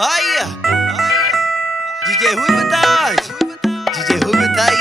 Aí, DJ Ruivo tá onde? DJ Ruivo tá aí.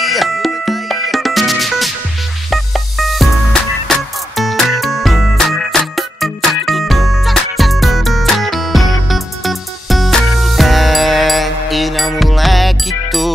É, ele é moleque todo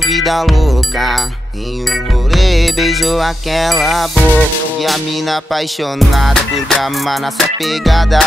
vida louca. Em um rolê beijou aquela boca. E a mina apaixonada por gamar na sua pegada.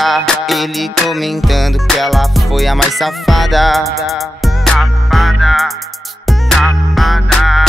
Ele comentando que ela foi a mais safada. Safada, safada.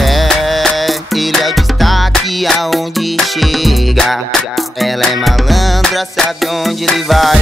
É, ele é o destaque aonde chega. Ela é malandra, sabe onde ele vai.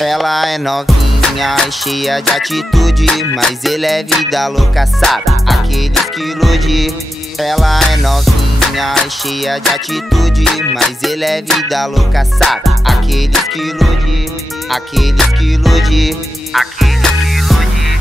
Ela é novinha e cheia de atitude, mas ele é vida louca, sabe? Aqueles que ilude. Ela é novinha e cheia de atitude, mas ele é vida louca, sabe? Aqueles que ilude, aqueles que ilude, aqueles que ilude.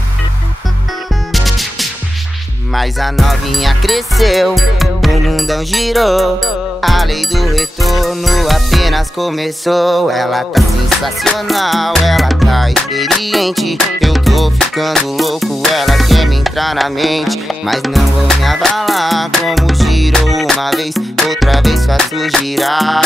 Mas a novinha cresceu, o mundão girou. A lei do retorno apenas começou. Ela tá sensacional, ela tá experiente. Eu tô ficando louco, ela quer me entrar na mente. Mas não vou me abalar, como girou uma vez, outra vez faço girar.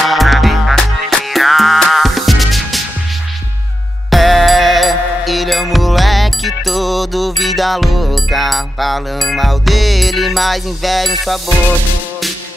É, ele é um moleque todo vida louca. Falam mal dele, mas invejam sua boca.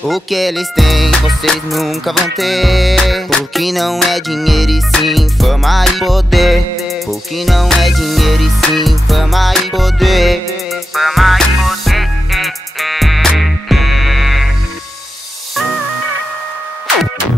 O que eles têm, vocês nunca vão ter. Porque não é dinheiro e sim fama e poder. Porque não é dinheiro e sim fama e poder. Fama e poder.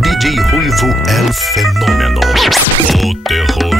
DJ Ruivo é o fenômeno. O terror